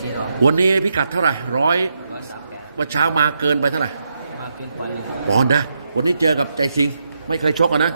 ชีรอวันนี้พิกัดเท่าไหร่ร้อยร้อยสามแปดวันเช้ามาเกินไปเท่าไหร่มาเป็นปอนด์หนึ่งปอนด์นะวันนี้เจอกับใจสิงห์ไม่เคยชกกันนะ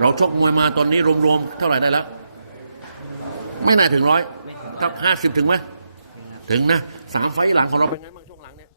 เราชกมวยมาตอนนี้รวมๆเท่าไหร่ได้แล้ว ไม่น่าถึงร้อยไม่ถึงกับห้าสิบถึงไหมถึงนะสามไฟต์หลังของเราเป็นไงบ้างช่วงหลังเนี่ย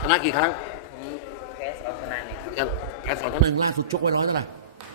ชนะกี่ครั้งผมแพ้สองคะแนนเองครับกันการสอนท่านหนึ่งล่าสุดชกไว้ร้อยเท่าไหร่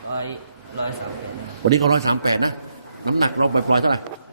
ร้อยร้อยสามแปดวันนี้ก็ร้อยสามแปดนะ น้ำหนักเราปล่อยๆเท่าไหร่หกสิบ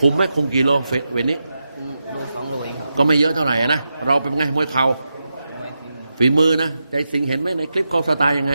คุมไหมคุมกี่โลเฟสเวนนี้ดูสองโลเองครับก็ไม่เยอะเท่าไหร่นะ เราเป็นไงมวยเข่าไม่เป็นฝีมือนะ ใจสิงห์เห็นไหมในคลิปเขาสไตล์ยังไง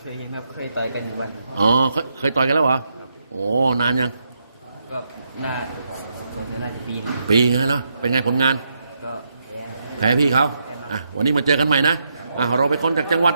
เคยเห็นครับเคยต่อยกันอยู่วันอ๋อเคยเคยต่อยกันแล้วเหรอโอ้นานยังก็น่าน่าจะปีนปีนึงแล้วเนอะเป็นไงผลงานก็แพ้ครับแพ้พี่เขาอะวันนี้มาเจอกันใหม่นะอะเราไปนคนจากจังหวัด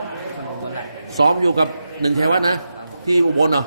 ซ้อมอยู่กับหนึ่งเทวัฒน์นะ ที่อุบลเหรอ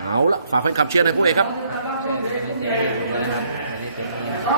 เอาละฝากแฟนคลับเชียร์ในผู้เอกครับ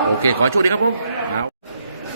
โอเค ขอโชคดีครับผมเอา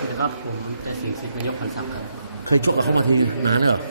คือว่าผมจะสิงสิทธิ์นายกพันศักดิ์ครับเคยชกกับเขามาทีนานแล้วเหรอ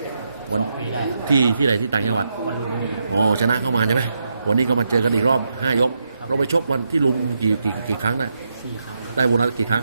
วันไม่ได้ครับที่ที่ไหนที่ต่างจังหวัดวันรุ่งอ๋อชนะเข้ามาใช่ไหมวันนี้ก็มาเจอกันอีกรอบห้ายกเราไปชกวันที่ลุมกี่กี่กี่ครั้งนะสี่ครั้งได้โบนัสกี่ครั้ง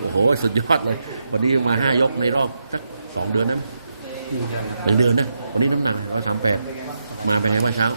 โอ้โหสุดยอดเลย วันนี้มาห้ายกในรอบสักสองเดือนนั้นหนึ่งเดือนครับเป็นเดือนนะวันนี้น้ำหนักร้อยสามแปดมาเป็นไงว่าเช้า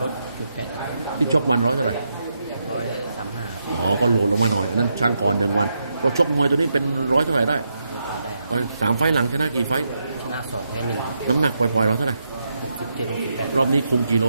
ลดจุดแปดที่ชกมันร้อยเท่าไหร่ร้อยสาม ห้าอ๋อก็ลงมาหน่อยนั่นช่างโอนกันมาเราชกมวยตัวนี้เป็นร้อยเท่าไหร่ได้สามไฟล์หลังชนะกี่ไฟล์ชนะสองในหนึ่งน้ำหนักปล่อยๆเราเท่าไหร่จุดเจ็ดจุดแปดรอบนี้คุมกิโล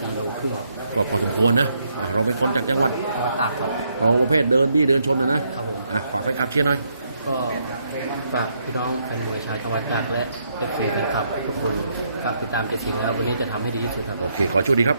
สี่โลครึ่งก็พอสมควรนะ เราเป็นคนจากจังหวัดวัดตากครับเราประเภทเดินบี้เดินชนนะนะอะขอไปขับเชียร์หน่อยก็ฝากพี่น้องแฟนมวยชาวจังหวัดตากและเอฟซีแฟนคลับทุกคนฝากติดตามเจสิงห์แล้ววันนี้จะทำให้ดีที่สุดครับโอเคขอโชคดีครับ